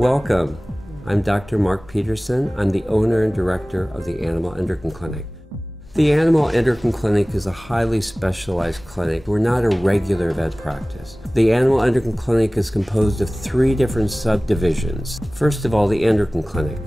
Welcome. I'm Dr. Mark Peterson. I'm the owner and director of the Animal Endocrine Clinic. The Animal Endocrine Clinic is a highly specialized clinic. We're not a regular vet practice. The Animal Endocrine Clinic is composed of three different subdivisions. First of all, the Endocrine Clinic.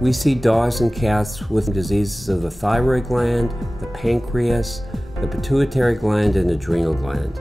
We see dogs and cats with diseases of the thyroid gland, the pancreas, the pituitary gland, and adrenal gland.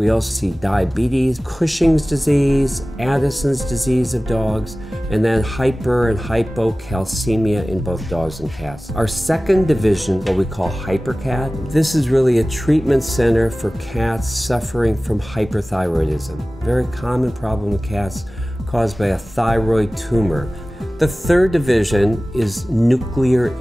We also see diabetes, Cushing's disease, Addison's disease of dogs, and then hyper and hypocalcemia in both dogs and cats. Our second division, what we call Hypurrcat, this is really a treatment center for cats suffering from hyperthyroidism. Very common problem with cats caused by a thyroid tumor. The third division is nuclear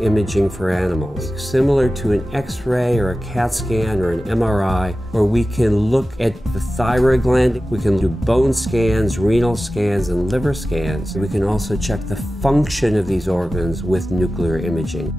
imaging for animals, similar to an x-ray or a CAT scan or an MRI, where we can look at the thyroid gland, we can do bone scans, renal scans, and liver scans. We can also check the function of these organs with nuclear imaging.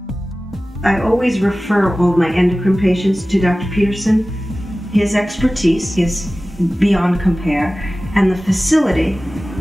I always refer all my endocrine patients to Dr. Peterson. His expertise is beyond compare, and the facility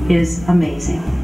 is amazing.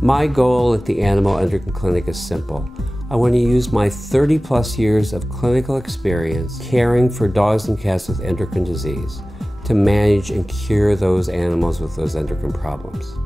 My goal at the Animal Endocrine Clinic is simple. I want to use my 30 plus years of clinical experience caring for dogs and cats with endocrine disease to manage and cure those animals with those endocrine problems.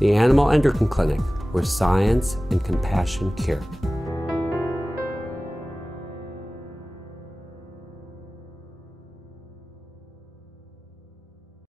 The Animal Endocrine Clinic, where science and compassion cure.